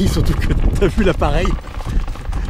surtout que t'as vu l'appareil.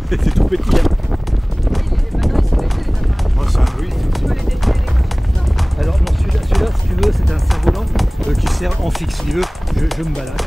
C'est tout petit. Hein. Oh, ça, oui, Alors celui-là, celui si tu veux, c'est un cerf-volant euh, qui sert en fixe. Si tu veux, je me balade.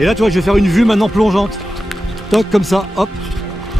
Et là, tu vois, je vais faire une vue maintenant plongeante. Toc, comme ça, hop,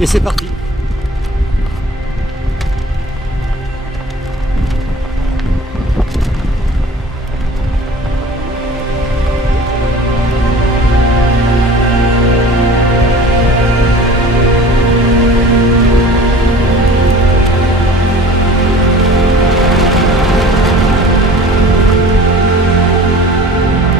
et c'est parti.